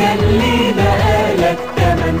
ياللي بقالك تمن.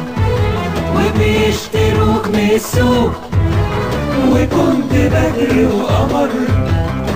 وبيشتروك من السوق. وكنت بدر وقمر.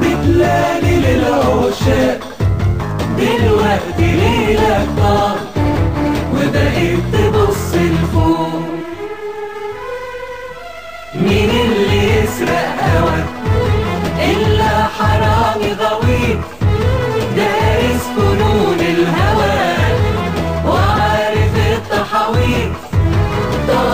بتلالي للعشاق. دلوقتي ليلك طار. وبقيت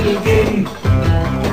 الجن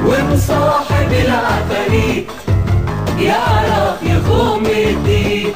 ومصاحب العفاريت يعرف يخوم الدين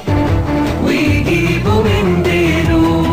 ويجيبه من دينه.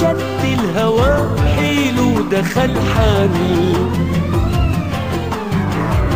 شد الهوى حيله دخل حامي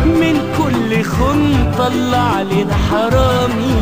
من كل خن طلع لنا حرامي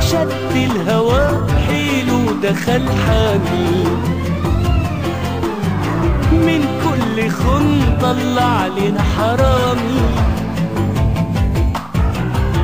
شد الهوى حيله دخل حامي من كل خن طلع لنا حرامي.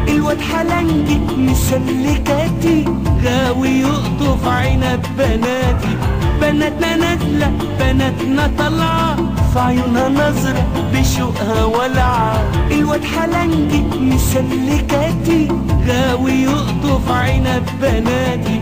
الواد حلنجي مسلكاتي غاوي يقطف عنب بناتي. بناتنا نازلة بناتنا طالعة. في عيونها نظرة بشوقها ولعة. الواد حلنجي مسلكاتي غاوي يقطف عنب بناتي.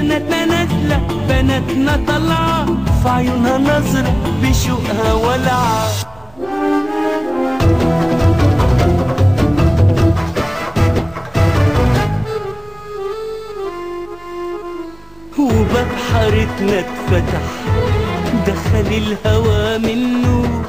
بناتنا نازلة بناتنا طالعة في عيونها نظرة بشوقها ولعة. وباب حارتنا اتفتح دخل الهوى منه.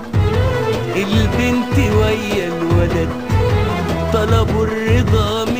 البنت ويا الولد طلبوا الرضا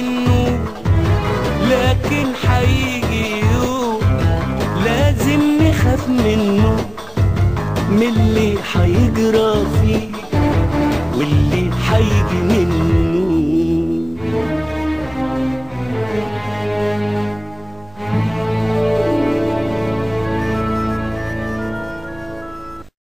نخاف منه من اللي هيجرى فيه واللي هيجي منه.